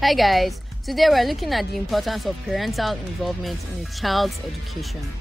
Hi guys, today we're looking at the importance of parental involvement in a child's education.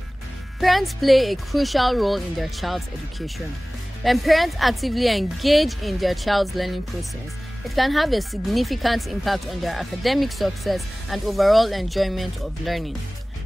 Parents play a crucial role in their child's education. When parents actively engage in their child's learning process, it can have a significant impact on their academic success and overall enjoyment of learning.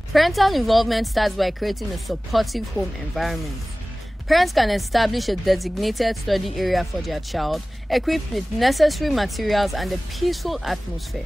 Parental involvement starts by creating a supportive home environment. Parents can establish a designated study area for their child, equipped with necessary materials and a peaceful atmosphere.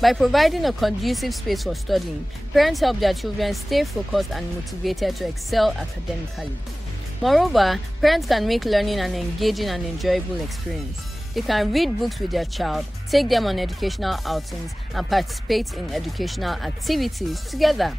By providing a conducive space for studying, parents help their children stay focused and motivated to excel academically. Moreover, parents can make learning an engaging and enjoyable experience. They can read books with their child, take them on educational outings, and participate in educational activities together.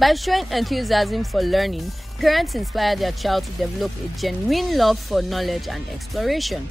By showing enthusiasm for learning, parents inspire their child to develop a genuine love for knowledge and exploration.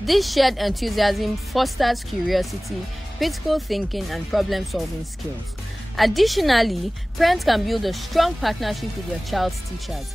This shared enthusiasm fosters curiosity, critical thinking, and problem solving skills. Additionally, parents can build a strong partnership with their child's teachers.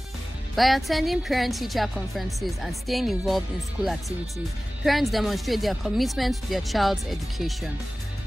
By attending parent teacher conferences and staying involved in school activities, parents demonstrate their commitment to their child's education.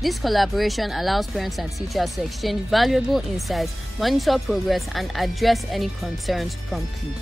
This collaboration allows parents and teachers to exchange valuable insights, monitor progress, and address any concerns promptly.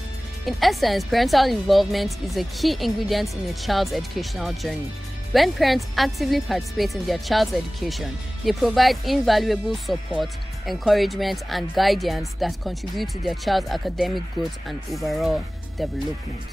In essence, parental involvement is a key ingredient in a child's educational journey. When parents actively participate in their child's education, they provide invaluable support, encouragement, and guidance that contribute to their child's academic growth and overall development.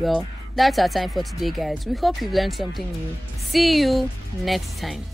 Well, that's our time for today, guys. We hope you've learned something new. See you next time.